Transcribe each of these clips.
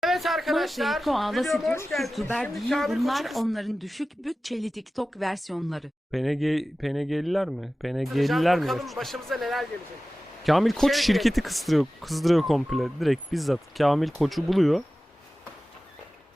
Evet arkadaşlar. Koalası videoma hoş ki geldiniz. Şimdi değil Kamil bunlar onların düşük bütçeli TikTok versiyonları. PNG, PNG'liler mi? PNG'liler mi? Bakalım başımıza neler gelecek. Kamil Koç İçeri şirketi kıstırıyor, kızdırıyor komple. Direkt bizzat Kamil Koç'u buluyor.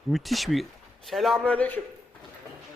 Müthiş bir... Selamünaleyküm.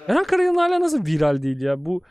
Eren Karayal'ın hala nasıl viral değil ya? Bu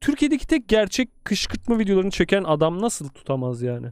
Türkiye'deki tek gerçek kışkırtma videolarını çeken adam nasıl tutamaz yani?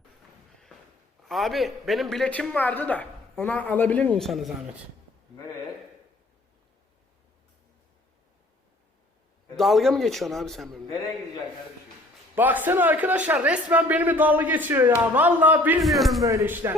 Abi benim biletim vardı da ona alabilir miyim sana zahmet? Nereye? Dalga mı geçiyorsun abi sen benimle? Nereye gideceksin kardeşim? Baksana arkadaşlar resmen benimle dalga geçiyor ya. Vallahi bilmiyorum böyle işler.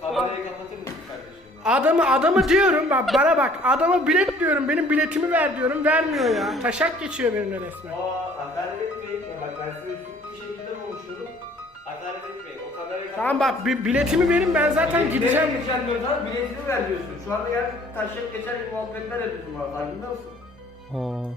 Kamerayı kapatır mısın kardeşim? Adamı adamı diyorum bak bana bak adama bilet diyorum benim biletimi ver diyorum vermiyor ya. Taşak geçiyor benimle resmen. Aa, hakaret etmeyin. Bak ben size Tamam bak bir biletimi verin ben zaten Nereye gideceğim. gideceksin diyor sana biletini ver diyorsun. Şu anda gel taşak geçer gibi muhabbetler yapıyorsun bana farkında mısın? Aa.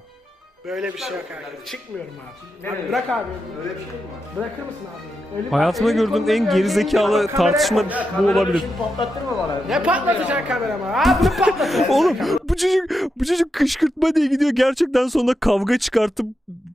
Böyle bir şey yok arkadaşlar. Çıkmıyorum abi. Nereye? Abi bırak abi. Öyle bir şey mi var? Bırakır mısın abi? Ölüm- Hayatımda gördüğüm en ver, gerizekalı kameraya tartışma koy. Ya bu kamerayı olabilir. şimdi patlattırma bana. Ne patlatacaksın kamerama? Ha bunu patlat. Oğlum bu çocuk bu çocuk kışkırtma diye gidiyor gerçekten sonunda kavga çıkartıp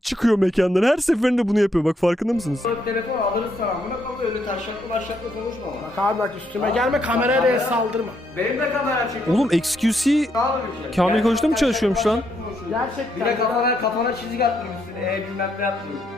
çıkıyor mekandan. Her seferinde bunu yapıyor. Bak farkında mısınız? Telefon alırız sana. Buna kalıyor öyle taşaklı başaklı konuşma bana. Bak abi bak üstüme gelme kameraya saldırma. Benim de kamera çekiyor. Oğlum XQC Sağ bir şey. Kamil Gerçekten Koç'ta mı çalışıyormuş lan? taşaklı konuşuyor. Bir Gerçekten. de kafana, kafana çizik attırmışsın. E bilmem ne yaptırmışsın.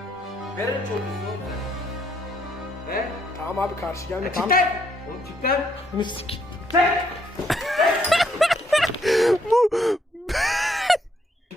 Verin sen. He? Tamam abi karşı gelme. Tamam. Çıkar! Oğlum çıkar! Bunu sik. Çıkar!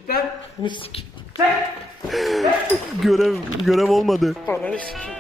Bunu sik. Görev görev olmadı. Ananı sikeyim.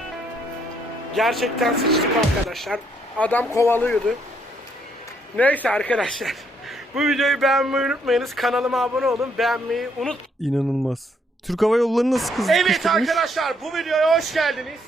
Gerçekten sıçtık arkadaşlar. Adam kovalıyordu. Neyse arkadaşlar. Bu videoyu beğenmeyi unutmayınız. Kanalıma abone olun. Beğenmeyi unut. İnanılmaz. Türk Hava Yolları nasıl kız Evet arkadaşlar bu videoya hoş geldiniz.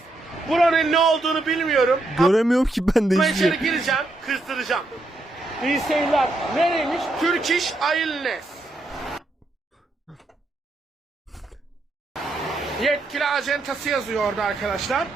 Buranın ne olduğunu bilmiyorum. Göremiyorum ki ben de hiçbir şey. içeri gireceğim, kızdıracağım. İyi seyirler. Nereymiş? Turkish Airlines. Yetkili ajantası yazıyor orada arkadaşlar.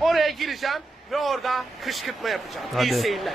Oraya gireceğim ve orada kışkırtma yapacağım. İyi Hadi. seyirler.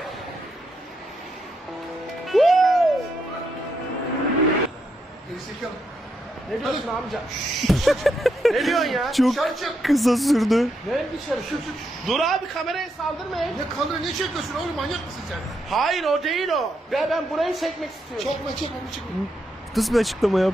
Woo! Ne diyorsun amca? ne diyorsun ya? Çok kısa sürdü. Ne dışarı? Dur abi kameraya saldırmayın. Ne kalır ne çekiyorsun oğlum manyak mısın sen? Hayır o değil o. Ben, ben burayı çekmek istiyorum. Çekme çekme onu çekme. Nasıl bir açıklama ya?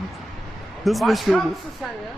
Nasıl bir açıklama Başkan bu? mısın sen ya?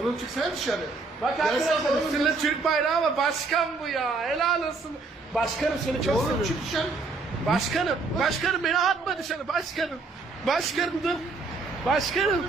Oğlum çıksana dışarı. Bak arkadaşlar üstünde Türk bayrağı ama başkan bu ya. Helal olsun. Başkanım seni çok Oğlum seviyorum. çık dışarı. Başkanım. Başkanım beni atma dışarı. Başkanım. Başkanım dur. Başkanım.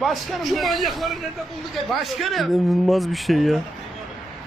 Başkanım Şu dur. manyakları nerede bulduk hep? Başkanım. İnanılmaz bir şey ya.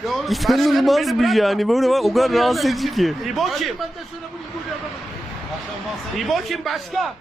Ya oğlum İnanılmaz beni bir bırakma. yani. Böyle var o kadar rahatsız edici ki. İbo kim? De söyle bunu bu adamı. İbo kim başka?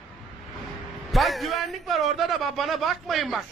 Bak güvenlik var orada da bak bana bakmayın bak.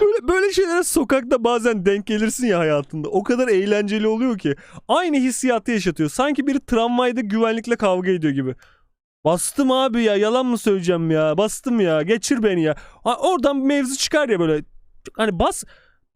Böyle, böyle şeylere sokakta bazen denk gelirsin ya hayatında. O kadar eğlenceli oluyor ki. Aynı hissiyatı yaşatıyor. Sanki biri tramvayda güvenlikle kavga ediyor gibi. Bastım abi ya yalan mı söyleyeceğim ya bastım ya geçir beni ya. Ha, oradan bir mevzu çıkar ya böyle. Hani bas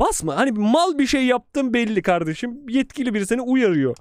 basma hani mal bir şey yaptın belli kardeşim. Yetkili biri seni uyarıyor.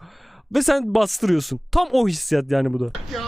Ve sen bastırıyorsun. Tam o hissiyat yani bu da. Ya.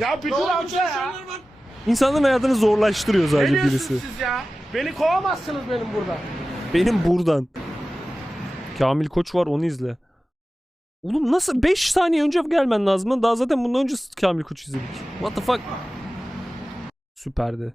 Ya bir dur amca ya. İnsanların hayatını zorlaştırıyor sadece birisi. siz ya? Beni kovamazsınız benim burada. Benim buradan. Kamil Koç var onu izle. Oğlum nasıl 5 saniye önce gelmen lazım. Daha zaten bundan önce Kamil Koç izledik. What the fuck? Süperdi.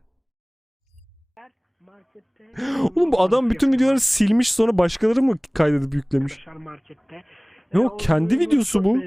Oğlum bu adam bütün videoları silmiş sonra başkaları mı kaydedip yüklemiş? O, Ee, kendi videosu bu.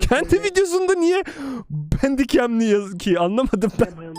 Kendi videosunda niye Bandicam'li yaz ki anlamadım ben.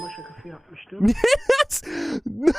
Yapmıştım.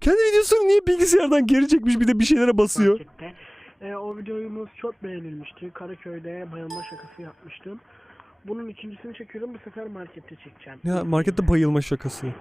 Kendi videosunu niye bilgisayardan geri çekmiş bir de bir şeylere basıyor. markette. Ee, o videomuz çok beğenilmişti. Karaköy'de bayılma şakası yapmıştım. Bunun ikincisini çekiyorum. Bu sefer markette çekeceğim. Ya markette bayılma şakası.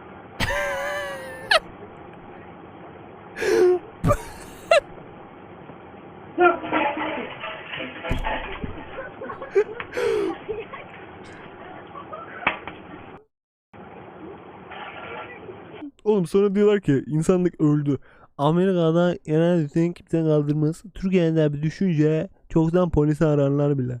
Oğlum sonra diyorlar ki insanlık öldü. Amerika'da genel düzen kimse kaldırmaz. Türkiye'de bir düşünce çoktan polisi ararlar bile.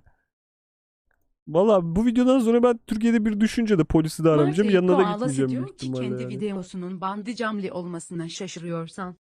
Valla bu videodan sonra ben Türkiye'de bir düşünce de polisi de aramayacağım. Marfey Yanına da gitmeyeceğim diyor büyük ki ihtimalle kendi yani. videosunun bandı camlı olmasına şaşırıyorsan.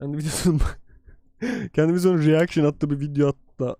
Kendi videosunun kendi videosunun reaction attığı bir video hatta